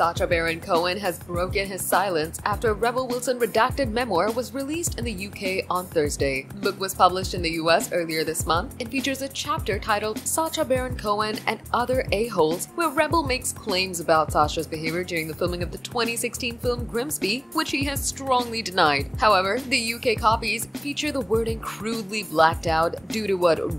Sacha Baron Cohen has broken his silence after Rebel Wilson redacted memoir was released in the UK on Thursday. The book was published in the US earlier this month and features a chapter titled Sacha Baron Cohen and Other A-Holes, where Rebel makes claims about Sacha's behavior during the filming of the 2016 film Grimsby, which he has strongly denied. However, the UK copies feature the wording crudely blacked out due to what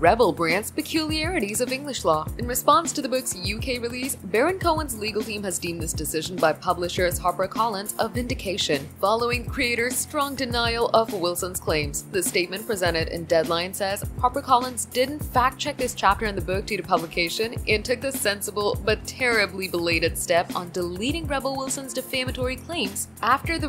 Rebel brands peculiarities of English law. In response to the book's UK release, Baron Cohen's legal team has deemed this decision by publishers HarperCollins of vindication, following creator's strong denial of Wilson's claims. The statement presented in Deadline says HarperCollins didn't fact-check this chapter in the book due to publication and took the sensible but terribly belated step on deleting Rebel Wilson's defamatory claims. After the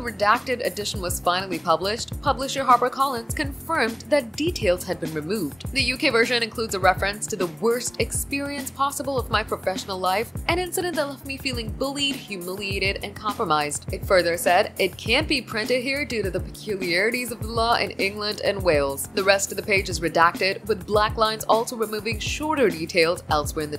redacted edition was finally published, publisher HarperCollins confirmed that details had been removed. The UK version includes a reference to the worst experience possible of my professional life, an incident that left me feeling bullied, humiliated, and compromised. It further said, it can't be printed here due to the peculiarities of the law in England and Wales. The rest of the page is redacted, with black lines also removing shorter details elsewhere in the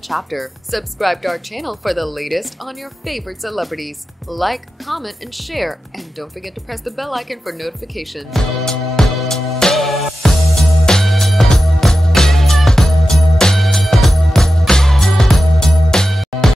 chapter. Subscribe to our channel for the latest on your favorite celebrities. Like, comment, and share, and don't forget to press the bell icon for notifications.